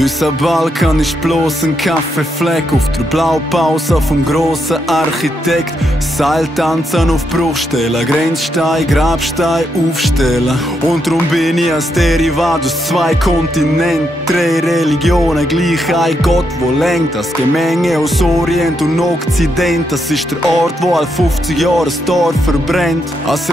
Unser Balkan ist bloß ein Kaffeefleck auf der Blaupause vom grossen Architekt. Seiltanzen auf Bruchstellen, Grenzstein, Grabstein aufstellen. Und darum bin ich als Derivat aus zwei Kontinenten, drei Religionen, gleich ein Gott, wo lenkt. Das Gemenge aus Orient und Okzident, das ist der Ort, wo all 50 Jahre das Dorf verbrennt. Als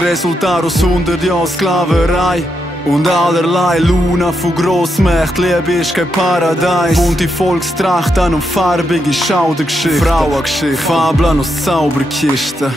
Resultat aus 100 Jahren Sklaverei. Und allerlei Luna von Grossmächt, Liebe ist kein Paradies. Bunte Volkstrachten und farbige Schaudergeschichten. Frauengeschichten, Fabeln aus Zauberkisten.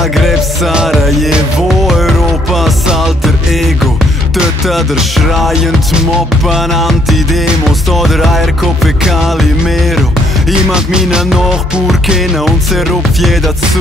Zagreb, Sarajevo, Europas alter Ego. Der schreiend Moppen, Antidemos, da der Eierkopf Calimero. Mag meinen Nachbar kennen und zerrupft jeder zu.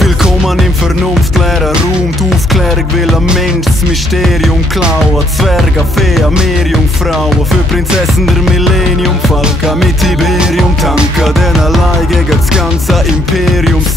Willkommen im vernunftleeren Raum. Die Aufklärung will ein Mensch das Mysterium klauen. Zwerge, Fee, Meerjungfrauen. Für Prinzessin der Millennium Falca mit Tiberium tanken.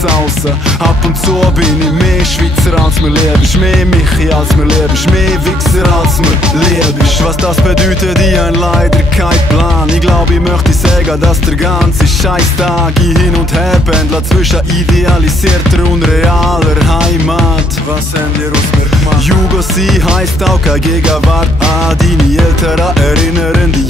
Sausen. Ab und zu bin ich mehr Schweizer als mir lieb ist. Mehr Michi als mir lieb ist. Mehr Wichser als mir lieb ist. Was das bedeutet, ich ein leider kein Plan. Ich glaube, ich möchte sagen, dass der ganze Scheißtag ich hin und her pendle zwischen idealisierter und realer Heimat. Was haben wir aus mir gemacht? Jugosie heisst auch keine Gegenwart an deine Eltern erinnern dich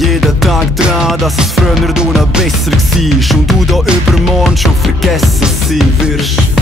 jeden Tag dran, dass es früher du noch besser war und du da übermorgen schon esquece se